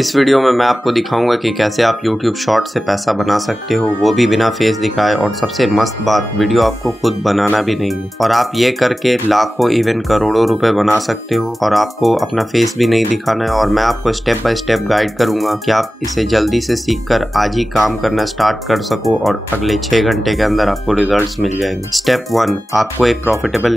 इस वीडियो में मैं आपको दिखाऊँगा कि कैसे आप YouTube शॉर्ट से पैसा बना सकते हो। वो भी बिना फेस दिखाए और सबसे मस्त बात, वीडियो आपको खुद बनाना भी नहीं है। और आप ये करके लाखों इवन करोड़ों रुपए बना सकते हो और आपको अपना फेस भी नहीं दिखाना है। और मैं आपको स्टेप बाय स्टेप गाइड करूँगा कि आप इसे जल्दी से सीख कर आज ही काम करना स्टार्ट कर सको और अगले छह घंटे के अंदर आपको रिज़ल्ट मिल जाएँगे। स्टेप वन आपको एक प्रॉफिटेबल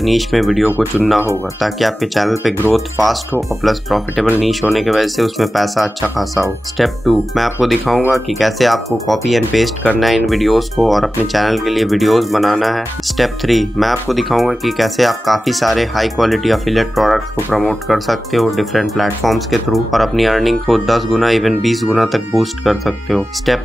नीच में वीडियो को चुनना होगा ताकि आपके चैनल पे ग्रोथ फास्ट हो और प्लस प्रॉफिटेबल नीच होने की वजह से उसमें पैसा अच्छा खासा हो। स्टेप टू मैं आपको दिखाऊँगा कि कैसे आपको कॉपी एंड पेस्ट करना है इन वीडियोस को और अपने चैनल के लिए वीडियोस बनाना है। स्टेप थ्री मैं आपको दिखाऊँगा कि कैसे आप काफ़ी सारे हाई क्वालिटी अफिलेट प्रोडक्ट्स को प्रमोट कर सकते हो डिफरेंट प्लेटफॉर्म्स के थ्रू और अपनी अर्निंग को 10 गुना इवन 20 गुना तक बूस्ट कर सकते हो। स्टेप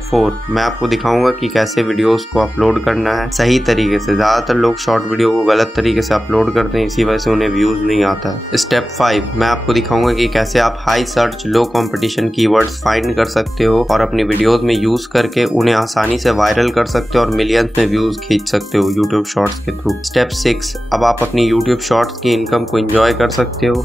फोर मैं आपको दिखाऊँगा कि कैसे वीडियोस को अपलोड करना है। सही तरीके से, ज़्यादातर लोग शॉर्ट वीडियो को गलत तरीके से अपलोड करते हैं, इसी वजह से उन्हें व्यूज़ नहीं आता है। स्टेप फाइव मैं आपको दिखाऊँगा कि कैसे आप high search low competition keywords find कर सकते हो और अपनी वीडियोस में यूज़ करके उन्हें आसानी से वायरल कर सकते हो और मिलियंस में व्यूज़ खींच सकते हो यूट्यूब शॉर्ट्स के थ्रू स्टेप सिक्स अब आप अपनी यूट्यूब शॉर्ट्स की इनकम को एंजॉय कर सकते हो,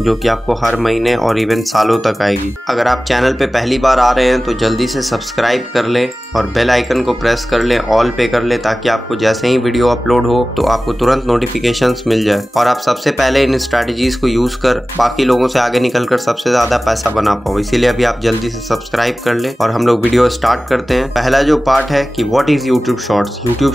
जो कि आपको हर महीने और इवन सालों तक आएगी. अगर आप चैनल पे पहली बार आ रहे हैं तो जल्दी से सब्सक्राइब कर ले और बेल आइकन को प्रेस कर ले ऑल पे कर ले, ताकि आपको जैसे ही वीडियो अपलोड हो तो आपको तुरंत नोटिफिकेशंस मिल जाए. और आप सबसे पहले इन स्ट्रैटेजीज को यूज़ कर, बाकी लोगों से आगे निकल कर सबसे ज़्यादा पैसा बना पाओ. इसीलिए अभी आप जल्दी से सब्सक्राइब कर ले और हम लोग वीडियो स्टार्ट करते हैं। पहला जो पार्ट है कि what is YouTube shorts YouTube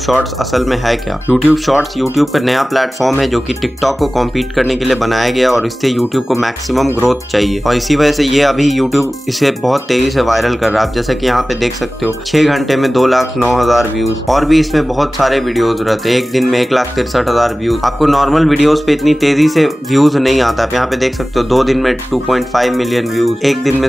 shorts असल में है क्या? यूट्यूब शॉर्ट्स यूट्यूब का नया प्लेटफॉर्म है जो की टिकटॉक को कॉम्पीट करने के लिए बनाया गया और इससे यूट्यूब को मैक्सिमम ग्रोथ चाहिए। और इसी वजह से ये अभी यूट्यूब इसे बहुत तेज़ी से वायरल कर रहा है। आप जैसे कि यहाँ पे देख सकते हो, छह घंटे में दो लाख नौ हज़ार व्यूज़ और भी इसमें बहुत सारे वीडियोज़ रहते हैं। एक दिन में एक लाख तिरसठ हज़ार व्यूज़ आपको नॉर्मल वीडियोस पे इतनी तेज़ी से व्यूज़ नहीं आता। आप यहाँ पे देख सकते हो, दो दिन में 2.5 मिलियन व्यूज़ एक दिन में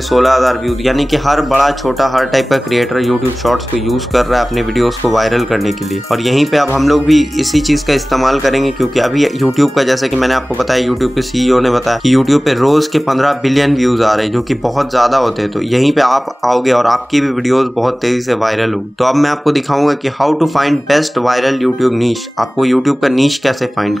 सोलह हज़ार व्यूज़ यानी कि हर बड़ा, छोटा, हर टाइप का क्रिएटर यूट्यूब शॉर्ट्स को यूज़ कर रहा है अपने वीडियोस को वायरल करने के लिए। और यहीं पे अब हम लोग भी इसी चीज़ का इस्तेमाल करेंगे, क्योंकि अभी यूट्यूब का, जैसे कि मैंने आपको बताया यूट्यूब के सीईओ ने बताया कि यूट्यूब पे रोज के पंद्रह बिलियन व्यूज़ आ रहे हैं, जो कि बहुत ज़्यादा होते हैं। तो यहीं पे आप आओगे और आपकी भी वीडियोस बहुत तेज़ी से वायरल होगी। तो अब मैं आपको दिखाऊँगा कि how to find best viral YouTube niche आपको यूट्यूब का नीच कैसे फाइंड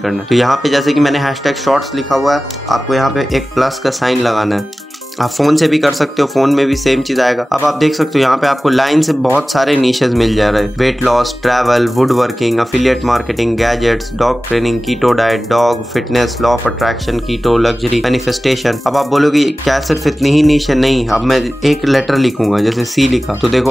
करना तो यहाँ पे जैसे कि मैंने हैशटैग शॉर्ट्स लिखा हुआ है, आपको यहाँ पे एक प्लस का साइन लगाना है। आप फ़ोन से भी कर सकते हो, फ़ोन में भी सेम चीज़ आएगा। अब आप देख सकते हो, यहाँ पे आपको लाइन से बहुत सारे नीशेज मिल जा रहे हैं। Weight loss travel wood working affiliate marketing gadgets dog training keto diet dog fitness law of attraction keto luxury manifestation अब आप बोलोगे, क्या सिर्फ़ इतनी ही नीश है? नहीं, अब मैं एक लेटर लिखूँगा, जैसे सी लिखा। तो देखो,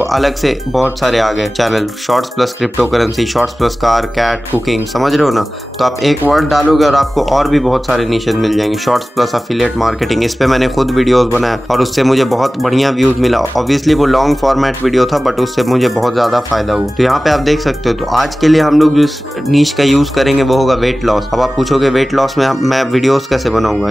अलग से बहुत सारे आ गए। Channel shorts plus crypto currency shorts plus car cat cooking समझ रहे हो ना? तो आप एक वर्ड डालोगे और आपको और भी बहुत सारे नीशेज मिल जाएँगे। शॉर्ट्स प्लस अफिलियट मार्केटिंग इस पे मैंने खुद वीडियोस बनाया और उससे मुझे बहुत बढ़िया व्यूज़ मिला। ऑब्वियसली वो लॉन्ग फॉर्मेट वीडियो था बट उससे मुझे बहुत ज़्यादा फ़ायदा हुआ। तो यहाँ पे आप देख सकते हो तो आज के लिए हम लोग जिस नीच का यूज़ करेंगे वो होगा वेट लॉस अब आप पूछोगे वेट लॉस में मैं वीडियोस कैसे बनाऊँगा?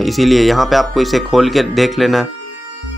इसीलिए यहाँ पे आपको इसे खोल के देख लेना है।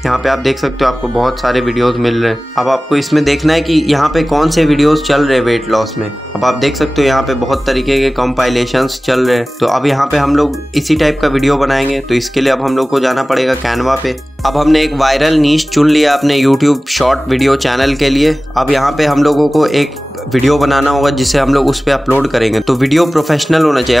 यहाँ पे आप देख सकते हो आपको बहुत सारे वीडियोस मिल रहे हैं। अब आपको इसमें देखना है कि यहाँ पे कौन से वीडियोस चल रहे हैं वेट लॉस में। अब आप देख सकते हो यहाँ पे बहुत तरीके के कंपाइलेशंस चल रहे हैं। तो अब यहाँ पे हम लोग इसी टाइप का वीडियो बनाएँगे। तो इसके लिए अब हम लोग को जाना पड़ेगा कैनवा पे। अब हमने एक वायरल नीच चुन लिया अपने यूट्यूब शॉर्ट वीडियो चैनल के लिए। अब यहाँ पे हम लोगों को एक वीडियो बनाना होगा जिसे हम लोग उस पर अपलोड करेंगे। तो वीडियो प्रोफेशनल होना चाहिए।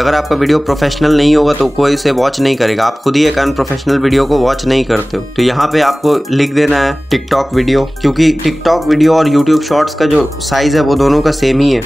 अगर आपका वीडियो प्रोफेशनल नहीं होगा तो कोई इसे वॉच नहीं करेगा। आप खुद ही एक अनप्रोफेशनल वीडियो को वॉच नहीं करते हो। तो यहाँ पे आपको लिख देना है टिकटॉक वीडियो क्योंकि टिकटॉक वीडियो और यूट्यूब शॉर्ट्स का जो साइज़ है वो दोनों का सेम ही है।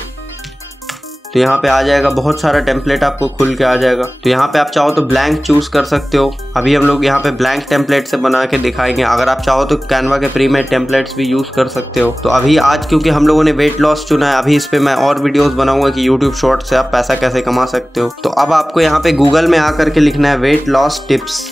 तो यहाँ पे आ जाएगा, बहुत सारा टेम्पलेट आपको खुल के आ जाएगा। तो यहाँ पे आप चाहो तो ब्लैंक चूज़ कर सकते हो। अभी हम लोग यहाँ पे ब्लैंक टेम्पलेट से बना के दिखाएँगे। अगर आप चाहो तो कैनवा के प्री मेड टेम्पलेट्स भी यूज़ कर सकते हो। तो अभी आज क्योंकि हम लोगों ने वेट लॉस चुना है, अभी इस पे मैं और वीडियोस बनाऊँगा कि यूट्यूब शॉर्ट से आप पैसा कैसे कमा सकते हो। तो अब आपको यहाँ पे गूगल में आकर के लिखना है वेट लॉस टिप्स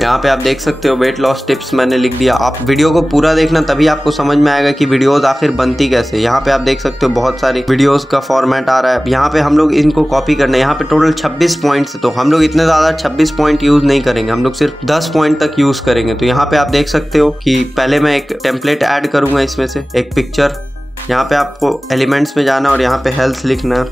यहाँ पे आप देख सकते हो वेट लॉस टिप्स मैंने लिख दिया। आप वीडियो को पूरा देखना, तभी आपको समझ में आएगा कि वीडियोस आखिर बनती कैसे। यहाँ पे आप देख सकते हो बहुत सारी वीडियोस का फॉर्मेट आ रहा है। यहाँ पे हम लोग इनको कॉपी करना है। यहाँ पे टोटल 26 पॉइंट्स तो हम लोग इतने ज़्यादा 26 पॉइंट यूज़ नहीं करेंगे। हम लोग सिर्फ़ 10 पॉइंट तक यूज़ करेंगे। तो यहाँ पे आप देख सकते हो कि पहले मैं एक टेम्पलेट ऐड करूँगा इसमें से। एक पिक्चर यहाँ पे आपको एलिमेंट्स में जाना और यहाँ पे हेल्थ लिखना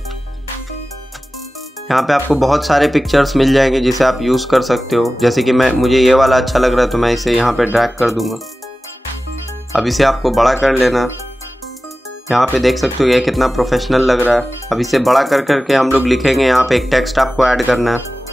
यहाँ पे आपको बहुत सारे पिक्चर्स मिल जाएँगे जिसे आप यूज़ कर सकते हो। जैसे कि मैं, मुझे ये वाला अच्छा लग रहा है तो मैं इसे यहाँ पे ड्रैग कर दूँगा। अब इसे आपको बड़ा कर लेना। यहाँ पे देख सकते हो ये कितना प्रोफेशनल लग रहा है। अब इसे बड़ा कर करके हम लोग लिखेंगे, यहाँ पे एक टेक्स्ट आपको ऐड करना है।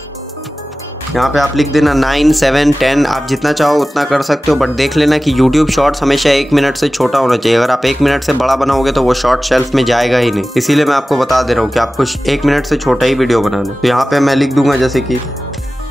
यहाँ पे आप लिख देना नाइन सेवन टेन आप जितना चाहो उतना कर सकते हो बट देख लेना कि यूट्यूब शॉर्ट्स हमेशा एक मिनट से छोटा होना चाहिए। अगर आप एक मिनट से बड़ा बनाओगे तो वो शॉर्ट शेल्फ में जाएगा ही नहीं। इसीलिए मैं आपको बता दे रहा हूँ कि आपको एक मिनट से छोटा ही वीडियो बनाना तो यहाँ पे मैं लिख दूँगा जैसे कि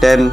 ten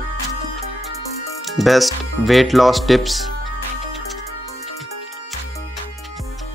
best weight loss tips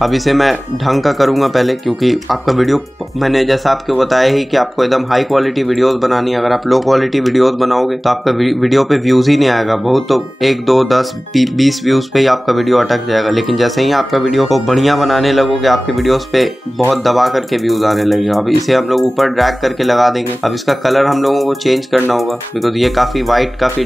अब इसे मैं ढंग का करूँगा पहले, क्योंकि आपका वीडियो मैंने जैसा आपको बताया ही कि आपको एकदम हाई क्वालिटी वीडियोस बनानी है। अगर आप लो क्वालिटी वीडियोस बनाओगे तो आपका वीडियो पे व्यूज़ ही नहीं आएगा। बहुत तो एक, दो, दस बीस व्यूज़ पे ही आपका वीडियो अटक जाएगा। लेकिन जैसे ही आपका वीडियो को बढ़िया बनाने लगोगे, आपके वीडियोज़ पे बहुत दबा करके व्यूज़ आने लगेगा। अब इसे हम लोग ऊपर ड्रैग करके लगा देंगे। अब इसका कलर हम लोगों को चेंज करना होगा बिकॉज़ ये काफ़ी व्हाइट काफ़ी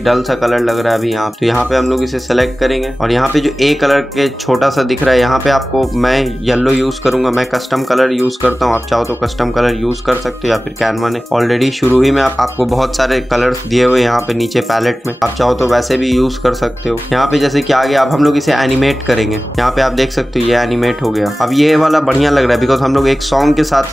डल सा कलर लग रहा है अभी यहाँ तो यहाँ पे हम लोग इसे सेलेक्ट करेंगे, और यहाँ पे जो ए कलर के छोटा सा दिख रहा है, यहाँ पे आपको मैं येलो यूज़ करूँगा मैं कस्टम कलर यूज़ करता हूँ। आप चाहो तो कस्टम कलर यूज़ कर सकते हो या फिर कैनवा ने। ऑलरेडी शुरू ही में आप, आपको बहुत सारे कलर्स दिए हुए यहाँ पे नीचे पैलेट में। आप चाहो तो वैसे भी यूज़ कर सकते हो। यहाँ पे जैसे कि आगे अब हम लोग इसे एनिमेट करेंगे। यहाँ पे आप देख सकते हो ये एनिमेट हो गया। अब ये वाला बढ़िया लग रहा है बिकॉज़ हम लोग एक सॉन्ग के साथ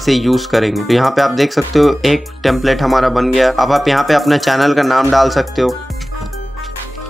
इसे यूज़ करेंगे। तो यहाँ पे आप देख सकते हो एक टेम्पलेट हमारा बन गया। अब आप यहाँ पे अपना चैनल का नाम डाल सकते हो।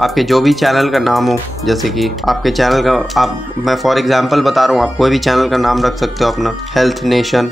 आपके जो भी चैनल का नाम हो, जैसे कि आपके चैनल का, आप, मैं फॉर एग्जांपल बता रहा हूँ, आप कोई भी चैनल का नाम रख सकते हो अपना हेल्थ नेशन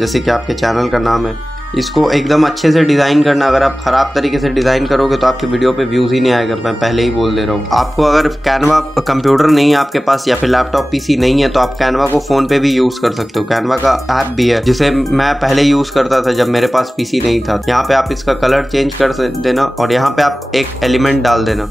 जैसे कि आपके चैनल का नाम है। इसको एकदम अच्छे से डिज़ाइन करना, अगर आप ख़राब तरीके से डिज़ाइन करोगे तो आपके वीडियो पे व्यूज़ ही नहीं आएगा, मैं पहले ही बोल दे रहा हूँ। आपको अगर कैनवा कंप्यूटर नहीं है आपके पास या फिर लैपटॉप पीसी नहीं है तो आप कैनवा को फ़ोन पे भी यूज़ कर सकते हो। कैनवा का ऐप भी है, जिसे मैं पहले यूज़ करता था जब मेरे पास पीसी नहीं था। यहाँ पे आप इसका कलर चेंज कर देना और यहाँ पे आप एक एलिमेंट डाल देना।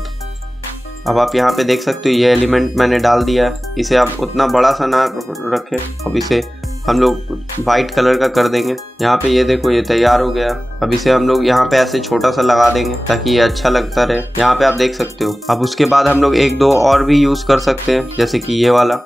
अब आप यहाँ पे देख सकते हो, ये एलिमेंट मैंने डाल दिया है। इसे आप उतना बड़ा सा ना रखें, अब इसे हम लोग वाइट कलर का कर देंगे। यहाँ पे ये देखो, ये तैयार हो गया। अब इसे हम लोग यहाँ पे ऐसे छोटा सा लगा देंगे ताकि ये अच्छा लगता रहे। यहाँ पे आप देख सकते हो। अब उसके बाद हम लोग एक दो और भी यूज़ कर सकते हैं, जैसे कि ये वाला।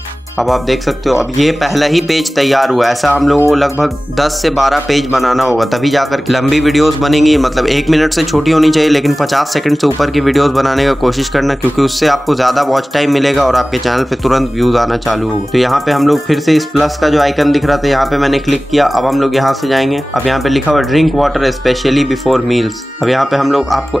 अब आप देख सकते हो, अब ये पहला ही पेज तैयार हुआ ऐसा हम लोगों को लगभग 10 से 12 पेज बनाना होगा, तभी जाकर लंबी वीडियोस बनेंगी। मतलब एक मिनट से छोटी होनी चाहिए, लेकिन 50 सेकंड से ऊपर की वीडियोस बनाने का कोशिश करना, क्योंकि उससे आपको ज़्यादा वॉच टाइम मिलेगा और आपके चैनल पर तुरंत व्यूज़ आना चालू होगा। तो यहाँ पे हम लोग फिर से इस प्लस का जो आइकन दिख रहा था, यहाँ पे मैंने क्लिक किया। अब हम लोग यहाँ से जाएँगे। अब यहाँ पे लिखा हुआ drink water specially before meals अब यहाँ पे हम लोग आपको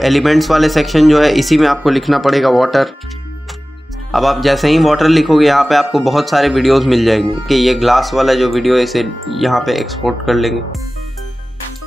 एलिमेंट्स वाले सेक्शन जो है, इसी में आपको लिखना पड़ेगा वाटर अब आप जैसे ही वाटर लिखोगे, यहाँ पे आपको बहुत सारे वीडियोस मिल जाएँगे कि ये ग्लास वाला जो वीडियो है, इसे यहाँ पे एक्सपोर्ट कर लेंगे।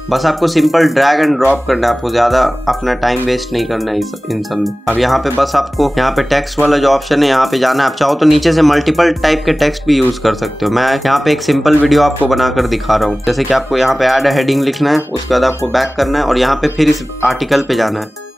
बस आपको सिंपल ड्रैग एंड ड्रॉप करना है, आपको ज़्यादा अपना टाइम वेस्ट नहीं करना है इन सब में। अब यहाँ पे बस आपको, यहाँ पे टेक्स्ट वाला जो ऑप्शन है, यहाँ पे जाना है। आप चाहो तो नीचे से मल्टीपल टाइप के टेक्स्ट भी यूज़ कर सकते हो। मैं यहाँ पे एक सिंपल वीडियो आपको बनाकर दिखा रहा हूँ। जैसे कि आपको यहाँ पे एड हेडिंग लिखना है, उसके बाद आपको बैक करना है और यहाँ पे फिर इस आर्टिकल पे जाना है।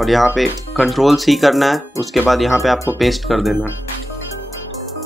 और यहाँ पे कंट्रोल सी करना है, उसके बाद यहाँ पे आपको पेस्ट कर देना है।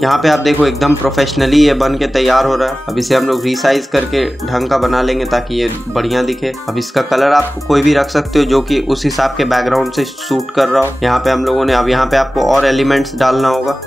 यहाँ पे आप देखो एकदम प्रोफेशनली ये बन के तैयार हो रहा है। अब इसे हम लोग रिसाइज करके ढंग का बना लेंगे ताकि ये बढ़िया दिखे। अब इसका कलर आप कोई भी रख सकते हो जो कि उस हिसाब के बैकग्राउंड से सूट कर रहा हो। यहाँ पे हम लोगों ने, अब यहाँ पे आपको और एलिमेंट्स डालना होगा।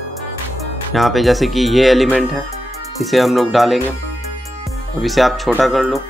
यहाँ पे जैसे कि ये एलिमेंट है, इसे हम लोग डालेंगे। अब इसे आप छोटा कर लो।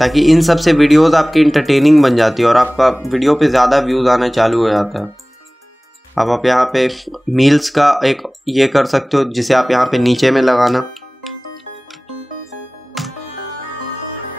ताकि इन सबसे वीडियोस आपकी इंटरटेनिंग बन जाती है और आपका वीडियो पे ज़्यादा व्यूज़ आना चालू हो जाता है। अब आप यहाँ पे मील्स का एक ये कर सकते हो, जिसे आप यहाँ पे नीचे में लगाना।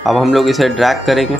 अब हम लोग इसे ड्रैग करेंगे।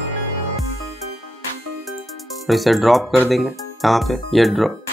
और इसे ड्रॉप कर देंगे यहाँ पे, ये ड्रॉप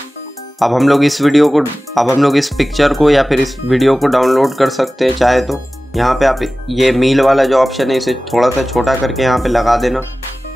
अब हम लोग इस वीडियो को, अब हम लोग इस पिक्चर को या फिर इस वीडियो को डाउनलोड कर सकते हैं, चाहे तो। यहाँ पे आप ये मील वाला जो ऑप्शन है, इसे थोड़ा सा छोटा करके यहाँ पे लगा देना,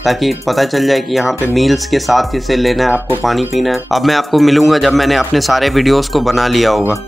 ताकि पता चल जाए कि यहाँ पे मील्स के साथ इसे लेना है, आपको पानी पीना है। अब मैं आपको मिलूँगा जब मैंने अपने सारे वीडियोस को बना लिया होगा।